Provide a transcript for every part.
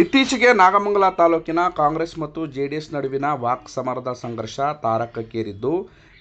ಇತ್ತೀಚೆಗೆ ನಾಗಮಂಗಲ ತಾಲೂಕಿನ ಕಾಂಗ್ರೆಸ್ ಮತ್ತು ಜೆಡಿಎಸ್ ನಡುವಿನ ವಾಕ್ ಸಮರದ ಸಂಘರ್ಷ ತಾರಕಕ್ಕೇರಿದ್ದು,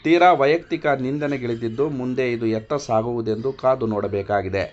ತೀರಾ ವೈಯಕ್ತಿಕ ನಿಂದನೆಗಿಳಿದಿದ್ದು ಮುಂದೆ ಇದು ಎತ್ತ ಸಾಗುವುದೆಂದು ಕಾದು ನೋಡಬೇಕಾಗಿದೆ.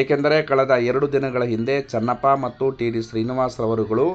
ಏಕೆಂದರೆ ಕಳೆದ ಎರಡು ದಿನಗಳ ಹಿಂದೆ ಚನ್ನಪ್ಪ ಮತ್ತು ಟಿ ಡಿ ಶ್ರೀನಿವಾಸ್ ರವರುಗಳು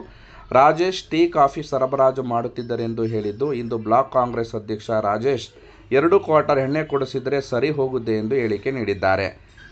ರಾಜೇಶ್ ಟೀ ಕಾಫಿ ಸರಬರಾಜು ಮಾಡುತ್ತಿದ್ದರೆಂದು ಹೇಳಿದ್ದು, ಇಂದು ಬ್ಲಾಕ್ ಕಾಂಗ್ರೆಸ್ ಅಧ್ಯಕ್ಷ ರಾಜೇಶ್ ಎರಡು ಕ್ವಾರ್ಟರ್ ಎಣ್ಣೆ ಕೊಡಿಸಿದರೆ ಸರಿ ಹೋಗುತ್ತೆ ಎಂದು ಹೇಳಿಕೆ ನೀಡಿದ್ದಾರೆ.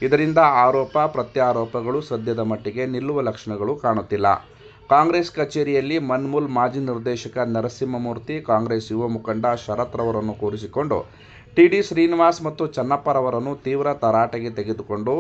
ಇದರಿಂದ ಆರೋಪ, ಪ್ರತ್ಯಾರೋಪಗಳು ಸದ್ಯದ ಮಟ್ಟಿಗೆ ನಿಲ್ಲುವ ಲಕ್ಷಣಗಳು ಕಾಣುತ್ತಿಲ್ಲ. ಕಾಂಗ್ರೆಸ್ ಕಚೇರಿಯಲ್ಲಿ ಮನ್ಮೂಲ್ ಮಾಜಿ ನಿರ್ದೇಶಕ ನರಸಿಂಹಮೂರ್ತಿ, ಕಾಂಗ್ರೆಸ್ ಯುವ ಮುಖಂಡ ಶರತ್ ರವರನ್ನು ಕೂರಿಸಿಕೊಂಡು ಟಿ ಡಿ ಶ್ರೀನಿವಾಸ್ ಮತ್ತು ಚನ್ನಪ್ಪರವರನ್ನು ತೀವ್ರ ತರಾಟೆಗೆ ತೆಗೆದುಕೊಂಡು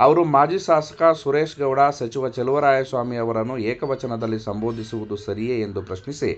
ಅವರು ಮಾಜಿ ಶಾಸಕ ಸುರೇಶ್ ಗೌಡ, ಸಚಿವ ಚೆಲುವರಾಯಸ್ವಾಮಿ ಅವರನ್ನು ಏಕವಚನದಲ್ಲಿ ಸಂಬೋಧಿಸುವುದು ಸರಿಯೇ ಎಂದು ಪ್ರಶ್ನಿಸಿ,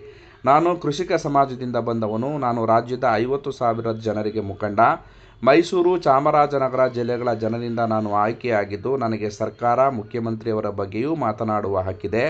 ನಾನು ಕೃಷಿಕ ಸಮಾಜದಿಂದ ಬಂದವನು. ನಾನು ರಾಜ್ಯದ ಐವತ್ತು ಸಾವಿರ ಜನರಿಗೆ ಮುಖಂಡ. ಮೈಸೂರು ಚಾಮರಾಜನಗರ ಜಿಲ್ಲೆಗಳ ಜನರಿಂದ ನಾನು ಆಯ್ಕೆಯಾಗಿದ್ದು, ನನಗೆ ಸರ್ಕಾರ, ಮುಖ್ಯಮಂತ್ರಿಯವರ ಬಗ್ಗೆಯೂ ಮಾತನಾಡುವ ಹಕ್ಕಿದೆ.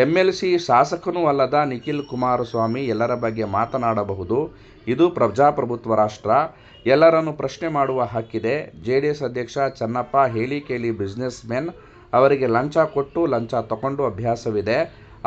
ಎಂ ಎಲ್ ಸಿ ಶಾಸಕನೂ ಅಲ್ಲದ ನಿಖಿಲ್ ಕುಮಾರಸ್ವಾಮಿ ಎಲ್ಲರ ಬಗ್ಗೆ ಮಾತನಾಡಬಹುದು. ಇದು ಪ್ರಜಾಪ್ರಭುತ್ವ ರಾಷ್ಟ್ರ. ಎಲ್ಲರನ್ನು ಪ್ರಶ್ನೆ ಮಾಡುವ ಹಕ್ಕಿದೆ. ಜೆ ಡಿ ಎಸ್ ಅಧ್ಯಕ್ಷ ಚನ್ನಪ್ಪ ಹೇಳಿ ಕೇಳಿ ಬಿಸ್ನೆಸ್ ಮೆನ್ ಅವರಿಗೆ ಲಂಚ ಕೊಟ್ಟು ಲಂಚ ತಗೊಂಡು ಅಭ್ಯಾಸವಿದೆ.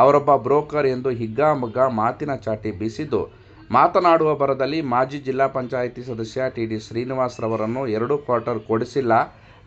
ಅವರೊಬ್ಬ ಬ್ರೋಕರ್ ಎಂದು ಹಿಗ್ಗಾಮುಗ್ಗ ಮಾತಿನ ಚಾಟಿ ಬೀಸಿದ್ದು. ಮಾತನಾಡುವ ಬರದಲ್ಲಿ ಮಾಜಿ ಜಿಲ್ಲಾ ಪಂಚಾಯಿತಿ ಸದಸ್ಯ ಟಿ ಡಿ ಶ್ರೀನಿವಾಸ್ ರವರನ್ನು ಎರಡು ಕ್ವಾರ್ಟರ್ ಕೊಡಿಸಿಲ್ಲ.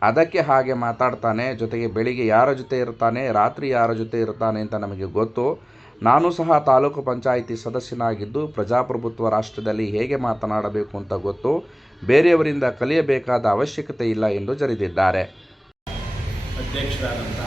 ಅದಕ್ಕೆ ಹಾಗೆ ಮಾತಾಡ್ತಾನೆ, ಜೊತೆಗೆ ಬೆಳಿಗ್ಗೆ ಯಾರ ಜೊತೆ ಇರ್ತಾನೆ, ರಾತ್ರಿ ಯಾರ ಜೊತೆ ಇರ್ತಾನೆ ಅಂತ ನಮಗೆ ಗೊತ್ತು. ನಾನು ಸಹ ತಾಲೂಕು ಪಂಚಾಯಿತಿ ಸದಸ್ಯನಾಗಿದ್ದು, ಪ್ರಜಾಪ್ರಭುತ್ವ ರಾಷ್ಟ್ರದಲ್ಲಿ ಹೇಗೆ ಮಾತನಾಡಬೇಕು ಅಂತ ಗೊತ್ತು. ಬೇರೆಯವರಿಂದ ಕಲಿಯಬೇಕಾದ ಅವಶ್ಯಕತೆ ಇಲ್ಲ ಎಂದು ಜರಿದಿದ್ದಾರೆ. ಅಧ್ಯಕ್ಷರಾದಂಥ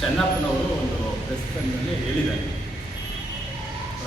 ಚೆನ್ನಪ್ಪನವರು ಒಂದು ಪ್ರೆಸ್ನಲ್ಲಿ ಹೇಳಿದ್ದಾರೆ.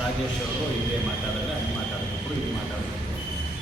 ರಾಜೇಶ್ ಅವರು ಇಲ್ಲೇ ಮಾತಾಡಿದ್ರೆ ಅಲ್ಲಿ ಮಾತಾಡಬೇಕು ಇಲ್ಲಿ ಮಾತಾಡಬೇಕು.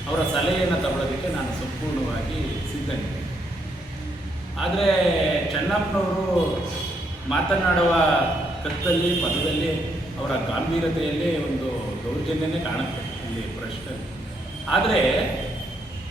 ಅವರ ಸಲಹೆಯನ್ನು ತಗೊಳ್ಳೋದಕ್ಕೆ ನಾನು ಸಂಪೂರ್ಣವಾಗಿ ಸಿದ್ಧನಿದ್ದೆ ಆದರೆ ಚೆನ್ನಪ್ಪನವರು ಮಾತನಾಡುವ ಕತ್ತಲ್ಲಿ, ಪದದಲ್ಲಿ ಅವರ ಗಾಂಭೀರ್ಯತೆಯಲ್ಲಿ ಒಂದು ದೌರ್ಜನ್ಯನೇ ಕಾಣುತ್ತೆ ಇಲ್ಲಿ ಪ್ರಶ್ನೆ ಆದರೆ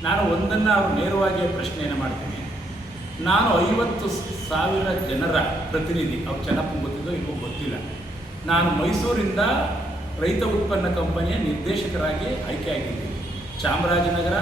ನಾನು ಒಂದನ್ನು ಅವರು ನೇರವಾಗಿ ಪ್ರಶ್ನೆಯನ್ನು ಮಾಡ್ತೀನಿ. ನಾನು ಐವತ್ತು ಸಾವಿರ ಜನರ ಪ್ರತಿನಿಧಿ, ಅವ್ರು ಚೆನ್ನಪ್ಪ ಗೊತ್ತಿದ್ದೋ ಇವು ಗೊತ್ತಿಲ್ಲ. ನಾನು ಮೈಸೂರಿಂದ ರೈತ ಉತ್ಪನ್ನ ಕಂಪನಿಯ ನಿರ್ದೇಶಕರಾಗಿ ಆಯ್ಕೆಯಾಗಿದ್ದೀನಿ ಚಾಮರಾಜನಗರ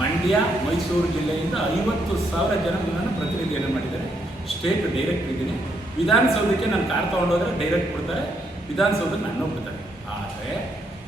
ಮಂಡ್ಯ, ಮೈಸೂರು ಜಿಲ್ಲೆಯಿಂದ ಐವತ್ತು ಸಾವಿರ ಜನ ಪ್ರತಿನಿಧಿಯನ್ನು ಮಾಡಿದ್ದಾರೆ. ಸ್ಟೇಟ್ ಡೈರೆಕ್ಟ್ ಇದ್ದೀನಿ. ವಿಧಾನಸೌಧಕ್ಕೆ ನಾನು ಕಾರ್ ತೊಗೊಂಡೋದ್ರೆ ಡೈರೆಕ್ಟ್ ಕೊಡ್ತಾರೆ. ವಿಧಾನಸೌಧ ನಾನು ಬಿಡ್ತಾರೆ ಆದರೆ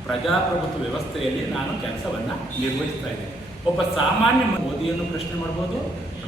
ಪ್ರಜಾಪ್ರಭುತ್ವ ವ್ಯವಸ್ಥೆಯಲ್ಲಿ ನಾನು ಕೆಲಸವನ್ನು ನಿರ್ವಹಿಸ್ತಾ ಇದ್ದೀನಿ. ಒಬ್ಬ ಸಾಮಾನ್ಯ ಮೋದಿಯನ್ನು ಪ್ರಶ್ನೆ ಮಾಡ್ಬೋದು,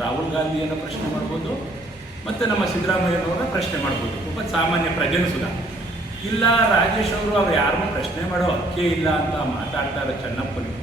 ರಾಹುಲ್ ಗಾಂಧಿಯನ್ನು ಪ್ರಶ್ನೆ ಮಾಡ್ಬೋದು, ಮತ್ತು ನಮ್ಮ ಸಿದ್ದರಾಮಯ್ಯನವರ ಪ್ರಶ್ನೆ ಮಾಡ್ಬೋದು. ಒಬ್ಬ ಸಾಮಾನ್ಯ ಪ್ರಜೆನೂ ಸುಧಾ ಇಲ್ಲ, ರಾಜೇಶ್ ಅವರು ಅವ್ರು ಯಾರನ್ನೂ ಪ್ರಶ್ನೆ ಮಾಡೋ ಹಕ್ಕೇ ಇಲ್ಲ ಅಂತ ಮಾತಾಡ್ತಾರೆ ಚೆನ್ನಪ್ಪನಿಗೆ.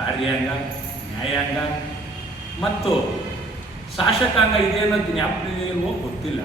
ಕಾರ್ಯಾಂಗ ನ್ಯಾಯಾಂಗ ಮತ್ತು ಶಾಸಕಾಂಗ ಇದೆ ಅನ್ನೋದು ಜ್ಞಾಪಕ ಗೊತ್ತಿಲ್ಲ.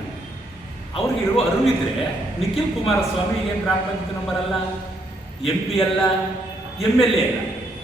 ಅವ್ರಿಗೆ ಇರುವ ಅರಿವಿದ್ರೆ ನಿಖಿಲ್ ಕುಮಾರಸ್ವಾಮಿ ಏನು ಗ್ರಾಮ ಪಂಚಾಯತ್ ನಂಬರ್ ಅಲ್ಲ ಎಂ ಪಿ ಅಲ್ಲ ಎಂ ಎಲ್ ಎ ಅಲ್ಲ.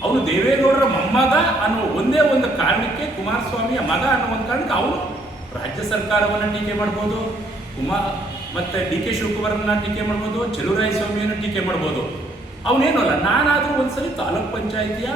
ಅವನು ದೇವೇಗೌಡರ ಮೊಮ್ಮಗ ಅನ್ನೋ ಒಂದೇ ಒಂದು ಕಾರಣಕ್ಕೆ ಕುಮಾರಸ್ವಾಮಿಯ ಮಗ ಅನ್ನೋ ಒಂದು ಕಾರಣಕ್ಕೆ ಅವನು ರಾಜ್ಯ ಸರ್ಕಾರವನ್ನು ಟೀಕೆ ಮಾಡ್ಬೋದು ಕುಮಾರ್ ಮತ್ತೆ ಡಿ ಕೆ ಶಿವಕುಮಾರನ್ನ ಟೀಕೆ ಮಾಡ್ಬೋದು ಚೆಲುವರಾಯ ಸ್ವಾಮಿಯನ್ನು ಟೀಕೆ ಮಾಡ್ಬೋದು. ಅವನೇನು ಅಲ್ಲ, ನಾನಾದರೂ ಒಂದ್ಸಲಿ ತಾಲೂಕ್ ಪಂಚಾಯಿತಿಯ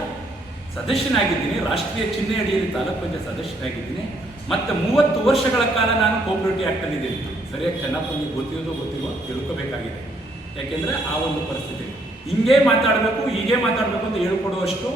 ಸದಸ್ಯನಾಗಿದ್ದೀನಿ, ರಾಷ್ಟ್ರೀಯ ಚಿಹ್ನೆ ಅಡಿಯಲ್ಲಿ ತಾಲೂಕ್ ಪಂಚಾಯತ್ ಸದಸ್ಯನಾಗಿದ್ದೀನಿ. ಮತ್ತೆ ಮೂವತ್ತು ವರ್ಷಗಳ ಕಾಲ ನಾನು ಕೋಪರೇಟಿವ್ ಆ್ಯಕ್ಟಲ್ಲಿ ಇದ್ದೀನಿ. ಸರಿಯಾಗಿ ಚೆನ್ನಪ್ಪನಿಗೆ ಗೊತ್ತಿರೋದು ಗೊತ್ತಿರೋ ತಿಳ್ಕೋಬೇಕಾಗಿದೆ. ಯಾಕೆಂದರೆ ಆ ಒಂದು ಪರಿಸ್ಥಿತಿ. ಹಿಂಗೆ ಮಾತಾಡಬೇಕು, ಹೀಗೆ ಮಾತಾಡಬೇಕು ಅಂತ ಹೇಳ್ಕೊಡುವಷ್ಟು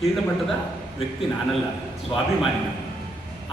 ಕೀಳು ಮಟ್ಟದ ವ್ಯಕ್ತಿ ನಾನಲ್ಲ, ಸ್ವಾಭಿಮಾನಿ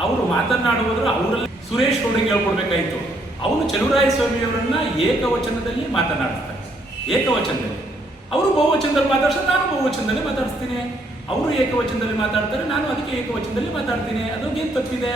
ಅವರು ಮಾತನಾಡುವುದರ ಅವರಲ್ಲಿ ಸುರೇಶ್ ಗೌಡಗೆ ಹೇಳ್ಕೊಡ್ಬೇಕಾಯ್ತು. ಅವನು ಸ್ವಾಮಿ ಸ್ವಾಮಿಯವರನ್ನ ಏಕವಚನದಲ್ಲಿ ಮಾತನಾಡ್ತಾರೆ ಏಕವಚನದಲ್ಲಿ. ಅವರು ಬಹುವಚನದಲ್ಲಿ ಮಾತಾಡ್ತಾರೆ ನಾನು ಬಹುವಚನದಲ್ಲಿ ಮಾತಾಡಿಸ್ತೀನಿ. ಅವರು ಏಕವಚನದಲ್ಲಿ ಮಾತಾಡ್ತಾರೆ, ನಾನು ಅದಕ್ಕೆ ಏಕವಚನದಲ್ಲಿ ಮಾತಾಡ್ತೀನಿ. ಅದೊಂದೇನು ತಪ್ಪಿದೆ?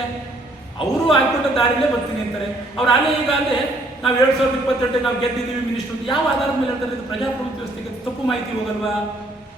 ಅವರು ಹಾಕ್ಬಿಟ್ಟ ದಾರಿಲೇ ಬರ್ತೀನಿ ಅಂತಾರೆ. ಅವ್ರು ಆಗಲೇ ಈಗ ಅಲ್ಲೇ ನಾವು ಎರಡು ಸಾವಿರದ ಇಪ್ಪತ್ತೆಂಟು ನಾವು ಗೆದ್ದಿದ್ದೀವಿ ಮಿನಿಸ್ಟರ್ ಯಾವ ಆಧಾರದ ಮೇಲೆ ಹೇಳ್ತಾರೆ? ಇದು ಪ್ರಜಾಪ್ರಭುತ್ವ ವ್ಯವಸ್ಥೆಗೆ ತಪ್ಪು ಮಾಹಿತಿ ಹೋಗಲ್ವಾ?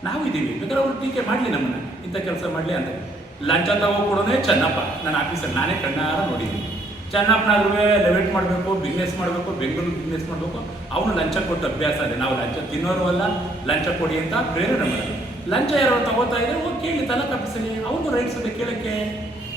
ನಾವು ಇದ್ದೀವಿ ಬೇಕಾದ್ರೆ ಅವರು ಟೀಕೆ ಮಾಡಲಿ ನಮ್ಮನ್ನ. ಇಂಥ ಕೆಲಸ ಮಾಡಲಿ ಅಂತ. ಲಂಚ ತಗೊಕೊಡೋದೇ ಚೆನ್ನಪ್ಪ. ನನ್ನ ಆಫೀಸಲ್ಲಿ ನಾನೇ ಕಣ್ಣಾರ ನೋಡಿದ್ದೀನಿ. ಚೆನ್ನಪ್ಪನಾದ್ರೂ ಲೆವೆಟ್ ಮಾಡಬೇಕು, ಬಿಸ್ನೆಸ್ ಮಾಡಬೇಕು ಬೆಂಗಳೂರು ಬಿಸ್ನೆಸ್ ಮಾಡಬೇಕು, ಅವನು ಲಂಚ ಕೊಟ್ಟು ಅಭ್ಯಾಸ ಇದೆ ನಾವು ಲಂಚ ತಿನ್ನೋರು ಅಲ್ಲ, ಲಂಚ ಕೊಡಿ ಅಂತ ಪ್ರೇರಣೆ ಮಾಡೋದು ಲಂಚ ಯಾರು ತಗೋತಾ ಇದ್ರೆ, ಹೋಗಿ ಕೇಳಿ ತಲೆ ಆಫೀಸಲ್ಲಿ ಅವನು ರೈಟ್ಸ್ ಇದೆ ಕೇಳಕ್ಕೆ.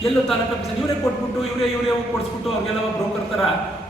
ಎಲ್ಲೂ ತಾಲೂಕು ಆಫೀಸಲ್ಲಿ ಇವರೇ ಕೊಟ್ಬಿಟ್ಟು, ಇವರೇ ಇವರೇ ಹೋಗಿ ಕೊಡಿಸ್ಬಿಟ್ಟು, ಅವ್ರಿಗೆಲ್ಲ ಬ್ರೋಕರ್ ಥರ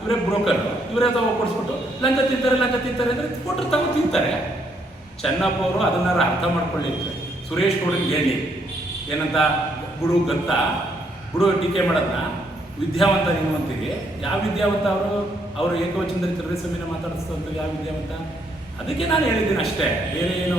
ಇವರೇ ಬ್ರೋಕರ್. ಇವರೇ ತಗೋ ಕೊಡಿಸ್ಬಿಟ್ಟು. ಲಂಚ ತಿಂತಾರೆ ಲಂಚ ತಿಂತಾರೆ ಅಂದರೆ ಕೊಟ್ಟರು ತಗೋ ತಿಂತಾರೆ. ಚೆನ್ನಪ್ಪ ಅವರು ಅದನ್ನಾರ ಅರ್ಥ ಮಾಡ್ಕೊಳ್ಳಿ ಸುರೇಶ್ ಗೌಡರಿಗೆ ಹೇಳಿ. ಏನಂತ, ಬಿಡು ಗಂತ. ಬಿಡು ಟೀಕೆ ಮಾಡೋದನ್ನ ವಿದ್ಯಾವಂತ ಅಂತೀರಿ? ಯಾವ ವಿದ್ಯಾವಂತ ಅವರು? ಅವರು ಏಕವಚನದಲ್ಲಿ ಟೆರರಿಸಮಿನ ಮಾತಾಡಿಸ್ತಂತ ಯಾವ ವಿದ್ಯಾವಂತ? ಅದಕ್ಕೆ ನಾನು ಹೇಳಿದ್ದೀನಿ ಅಷ್ಟೇ. ಬೇರೆ ಏನು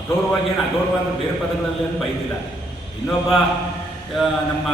ಅಗೌರವಾಗಿ ಏನು ಅಗೌರವ ಅಂದ್ರೆ ಬೇರೆ ಪದಗಳಲ್ಲಿ ಏನು ಬೈದಿಲ್ಲ. ಇನ್ನೊಬ್ಬ ನಮ್ಮ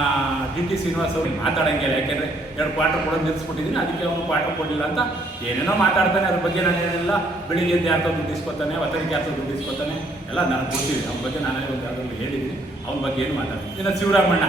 ಡಿ ಟಿ ಶ್ರೀನಿವಾಸ್ ಅವ್ರಿಗೆ ಮಾತಾಡಂಗಿಲ್ಲ ಯಾಕೆಂದರೆ ಎರಡು ಕ್ವಾರ್ಟರ್ ಕೊಡೋದು ನಿಲ್ಲಿಸ್ಬಿಟ್ಟಿದ್ದೀನಿ. ಅದಕ್ಕೆ ಅವನು ಕ್ವಾರ್ಟರ್ ಕೊಡಲಿಲ್ಲ ಅಂತ ಏನೇನೋ ಮಾತಾಡ್ತಾನೆ. ಅದ್ರ ಬಗ್ಗೆ ನಾನು ಏನಿಲ್ಲ. ಬೆಳಿಗ್ಗೆ ಎದ್ದು ಯಾರ್ತೋ ದುಡ್ಡು ಇಸ್ಕೊತಾನೆ ಒತ್ತಡಕ್ಕೆ ಯಾರ್ದೋ ಎಲ್ಲ ನಾನು ಗೊತ್ತಿದೆ. ಅವನ ಬಗ್ಗೆ ನಾನೇ ಒಂದು ಯಾವುದ್ರಲ್ಲಿ ಹೇಳಿದ್ದೀನಿ. ಅವನ ಬಗ್ಗೆ ಏನು ಮಾತಾಡ್ತೀನಿ ಇನ್ನು ಶಿವರಾಮಣ್ಣ.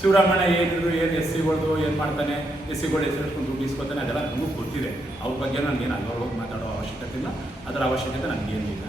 ಶಿವರಾಮಣ್ಣ ಏನಿದ್ರು ಏನು ಎಸ್ ಸಿಗಳ್ದು ಏನು ಮಾಡ್ತಾನೆ ಎಸ್ ಸಿಗಳು ಹೆಸರು ಇಟ್ಕೊಂಡು ದುಡ್ಡು ಇಸ್ಕೊತಾನೆ, ಅದೆಲ್ಲ ನಮಗೂ ಗೊತ್ತಿದೆ. ಅವ್ರ ಬಗ್ಗೆ ನನಗೇನು ಹೋಗಿ ಮಾತಾಡೋ ಅವಶ್ಯಕತೆ ಇಲ್ಲ. ಅದರ ಅವಶ್ಯಕತೆ ನನಗೇನು ಇಲ್ಲ.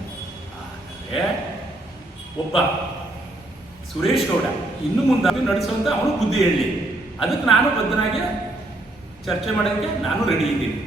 ಆದರೆ ಒಬ್ಬ ಸುರೇಶ್ ಗೌಡ ಇನ್ನು ಮುಂದೆ ನಡೆಸುವಂತ ಅವನು ಬುದ್ಧಿ ಹೇಳಿ. ಅದಕ್ಕೆ ನಾನು ಬದ್ಧನಾಗಿ ಚರ್ಚೆ ಮಾಡೋಕ್ಕೆ ನಾನು ರೆಡಿ ಇದ್ದೀನಿ.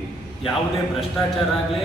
ಯಾವುದೇ ಭ್ರಷ್ಟಾಚಾರ ಆಗಲಿ,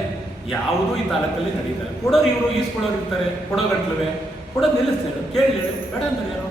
ಯಾವುದು ಈ ತಾಲೂಕಲ್ಲಿ ನಡೀತಾರೆ ಕೊಡೋರು ಇವರು ಈಸ್ಕೊಳ್ಳೋರು ಇರ್ತಾರೆ, ಕೊಡೋ ಗಂಟ್ಲವೇ, ಕೊಡೋದು ನಿಲ್ಲಿಸ್ತಾರೆ ಕೇಳಿ ಬೇಡ ಯಾರು.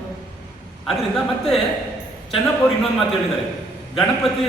ಅದರಿಂದ ಮತ್ತೆ ಚೆನ್ನಪ್ಪ ಅವರು ಇನ್ನೊಂದು ಮಾತು ಹೇಳಿದ್ದಾರೆ. ಗಣಪತಿ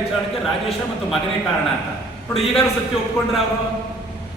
ವಿಚಾರಣೆಗೆ ರಾಜೇಶ ಮತ್ತು ಮಗನೇ ಕಾರಣ ಅಂತ. ನೋಡಿ ಈಗಾರು ಸತ್ಯ ಒಪ್ಕೊಂಡ್ರೆ ಅವರು?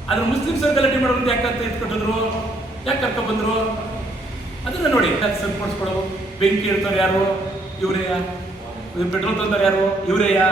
ಮುಸ್ಲಿಂ ಮುಸ್ಲಿಮ್ಸರು ಗಲಾಟೆ ಮಾಡೋದು ಯಾಕೆ ಅಂತ ಎತ್ಕೊಟ್ಟಿದ್ರು ಯಾಕೆ ಕರ್ಕೊ ಬಂದ್ರು? ಅದನ್ನ ನೋಡಿ ಸರಿಪಡಿಸ್ಕೊಳ್ಳೋದು ಬೆಂಕಿ ಇಡ್ತಾರೆ ಯಾರು? ಇವರೇಯಾ? ಪೆಟ್ರೋಲ್ ತಂದವ್ರು ಯಾರು? ಇವರೇಯಾ?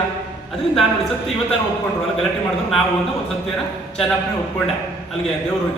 ಅದರಿಂದ ನೋಡಿ, ಸತ್ಯ ಇವತ್ತಾರು ಒಪ್ಕೊಂಡ್ರು. ಅಲ್ಲಿ, ಗಲಾಟೆ ಮಾಡಿದ್ರು. ನಾವು ಅಂತ ಒಂದು ಸತ್ಯನ ಚೆನ್ನಪ್ಪನೇ ಒಪ್ಕೊಂಡೆ. ಅಲ್ಲಿಗೆ ದೇವರು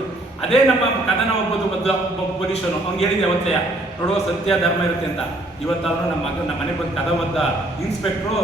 ಅದೇ ನಮ್ಮ ಕದನ ಒಬ್ಬದು ಒಬ್ಬ ಒಬ್ಬ ಪೊಲೀಸನು ಅವ್ನಿಗೆ ಹೇಳಿದೆ ಅವತ್ತೇ ನೋಡುವ ಸತ್ಯ, ಧರ್ಮ ಇರುತ್ತೆ ಅಂತ. ಇವತ್ತು ಅವನು ನಮ್ಮ ನಮ್ಮ ಮನೆ ಬಂದು ಕದ ಒದ್ದ ಇನ್ಸ್ಪೆಕ್ಟ್ರು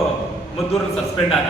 ಮದ್ದೂರಲ್ಲಿ ಸಸ್ಪೆಂಡ್ ಆದ.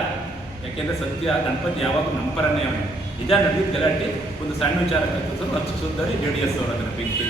ಯಾಕೆಂದ್ರೆ ಸತ್ಯ, ಗಣಪತಿ ಯಾವಾಗಲೂ ನಮ್ಮ ಪರನೇ ಅವನು. ನಿಜ ನಡೆದಿದ್ದ ಗಲಾಟೆ, ಒಂದು ಸಣ್ಣ ವಿಚಾರ ಕಲ್ಪಿಸಲು ರಚಿಸಿದ್ದಾರೆ ಜೆ ಡಿ ಎಸ್ ಅವರು ಅದನ್ನು ಬೆಂಕಿ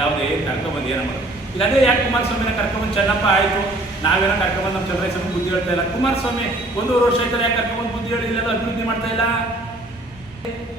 ಯಾವುದೇ ಕರ್ಕೊಂಬಂದು ಏನೋ ಮಾಡೋದು ಈಗ ಅದೇ ಯಾಕೆ ಕುಮಾರಸ್ವಾಮಿನ ಕರ್ಕೊಂಬಂದು ಚೆನ್ನಪ್ಪ ಆಯಿತು? ನಾವೇನ ಕರ್ಕೊಂಬಂದು ನಮ್ಮ ಚಂದ್ರೇಶ್ವರ ಬುದ್ಧಿ ಹೇಳ್ತಾ ಇಲ್ಲ. ಕುಮಾರಸ್ವಾಮಿ ಒಂದೂವರೆ ವರ್ಷ ಆಯ್ತಾರೆ ಯಾಕೆ ಕರ್ಕೊಂಬಂದು ಬುದ್ಧಿ ಹೇಳಿಲ್ಲ ಅಭಿವೃದ್ಧಿ ಮಾಡ್ತಾ ಇಲ್ಲ?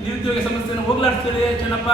ನಿರುದ್ಯೋಗ ಸಮಸ್ಯೆನ ಹೋಗ್ಲಾಡ್ಸ್ತೀರಿ, ಚೆನ್ನಪ್ಪ.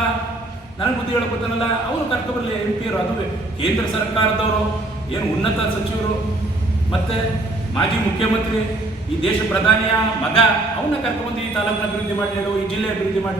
ನನಗೆ ಬುದ್ಧಿ ಹೇಳಕ್ ಅವರು ಅವರು ಕರ್ಕೊಬರಲಿ ಎಂ ಪಿ ಅದುವೇ ಕೇಂದ್ರ ಸರ್ಕಾರದವರು, ಏನು ಉನ್ನತ ಸಚಿವರು, ಮತ್ತೆ ಮಾಜಿ ಮುಖ್ಯಮಂತ್ರಿ, ಈ ದೇಶ ಪ್ರಧಾನಿಯ ಮಗ ಅವನ್ನ ಕರ್ಕೊಂಡ್ಬಂದು ಈ ತಾಲೂಕಿನ ಅಭಿವೃದ್ಧಿ ಮಾಡಿ ಈ ಜಿಲ್ಲೆ ಅಭಿವೃದ್ಧಿ ಮಾಡಿ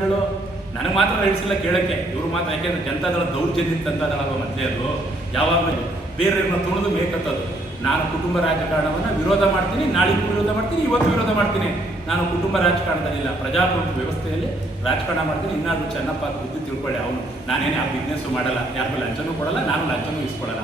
ನನಗೆ ಮಾತ್ರ ಹೇಳಿಸಿಲ್ಲ ಕೇಳಕ್ಕೆ. ಇವರು ಮಾತ್ರ ಯಾಕೆಂದ್ರೆ ಜನತಾದಳ ದೌರ್ಜನ್ಯ ತಂದದಳವ ಮೊದಲೇ ಅದು. ಯಾವಾಗಲೂ ಬೇರೆಯವ್ರನ್ನ ತೊಳೆದು ಮೇಕತ್ತದು. ನಾನು ಕುಟುಂಬ ರಾಜಕಾರಣವನ್ನು ವಿರೋಧ ಮಾಡ್ತೀನಿ, ನಾಳಿಗೂ ವಿರೋಧ ಮಾಡ್ತೀನಿ, ಇವತ್ತು ವಿರೋಧ ಮಾಡ್ತೀನಿ. ನಾನು ಕುಟುಂಬ ರಾಜಕಾರಣದಲ್ಲಿಲ್ಲ ಪ್ರಜಾಪ್ರಭುತ್ವ ವ್ಯವಸ್ಥೆಯಲ್ಲಿ ರಾಜಕಾರಣ ಮಾಡ್ತೀನಿ. ಇನ್ನಾದ್ರೂ ಚೆನ್ನಪ್ಪ ಬುದ್ಧಿ ತಿಳ್ಕೊಳ್ಳಿ ಅವನು. ನಾನೇನೇ ಆ ಬಿಸ್ನೆಸ್ಸು ಮಾಡಲ್ಲ. ಯಾರಿಗೂ ಲಂಚನೂ ಕೊಡಲ್ಲ, ನಾನು ಲಂಚನೂ ಇಸ್ಕೊಳ್ಳಲ್ಲ.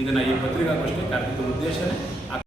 ಇದನ್ನ ಈ ಪತ್ರಿಕಾಗೋಷ್ಠಿ ಕರೆದಿದ್ದ ಉದ್ದೇಶನೇ ಎಸ್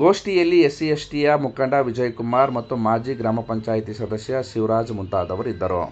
ಗೋಷ್ಠಿಯಲ್ಲಿ ಎಸ್ ಟಿಯ ಮುಖಂಡ ವಿಜಯಕುಮಾರ್ ಮತ್ತು ಮಾಜಿ ಗ್ರಾಮ ಪಂಚಾಯಿತಿ ಸದಸ್ಯ ಶಿವರಾಜ್ ಮುಂತಾದವರು ಇದ್ದರು